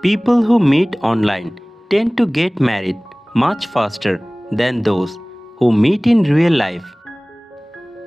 People who meet online tend to get married much faster than those who meet in real life.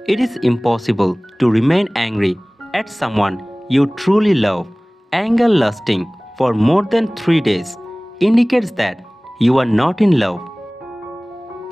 It is impossible to remain angry at someone you truly love. Anger lasting for more than three days indicates that you are not in love.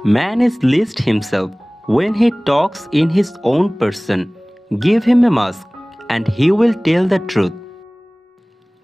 Man is least himself when he talks in his own person. Give him a mask and he will tell the truth.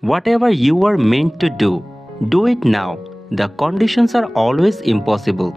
Whatever you are meant to do, do it now. The conditions are always impossible.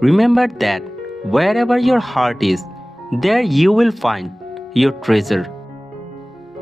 Remember that wherever your heart is, there you will find your treasure.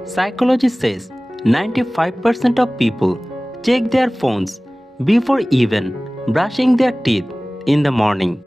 Psychology says 95% of people check their phones before even brushing their teeth in the morning.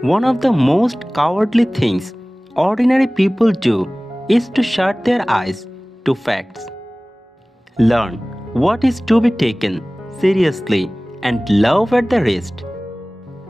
One of the most cowardly things ordinary people do is to shut their eyes to facts. Learn what is to be taken seriously and love at the rest.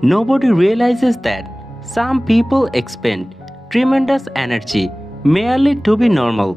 Nobody realizes that some people expend tremendous energy merely to be normal.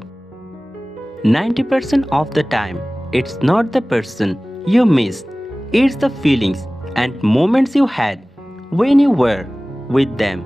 90% of the time, it's not the person you miss, it's the feelings and moments you had when you were with them.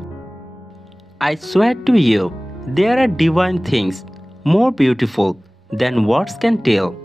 I swear to you, there are divine things more beautiful than words can tell.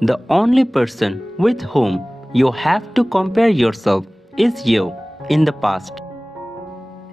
The only person with whom you have to compare yourself is you in the past.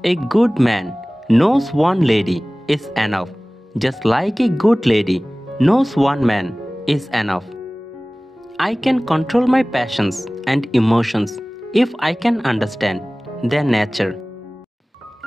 A good man knows one lady is enough, just like a good lady knows one man is enough. I can control my passions and emotions if I can understand their nature.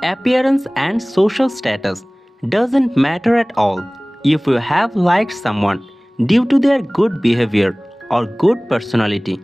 Appearance and social status doesn't matter at all if you have liked someone due to their good behavior or good personality.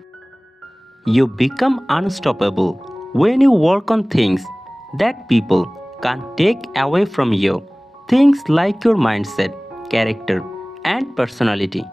You become unstoppable when you work on things that people can't take away from you. Things like your mindset, character, and personality.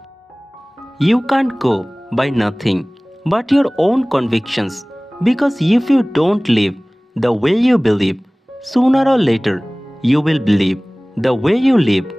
You can't go by nothing but your own convictions because if you don't live the way you believe, sooner or later you will believe the way you live.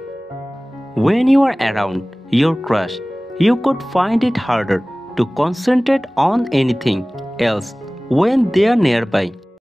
When you are around your crush, you could find it harder to concentrate on anything else when they are nearby.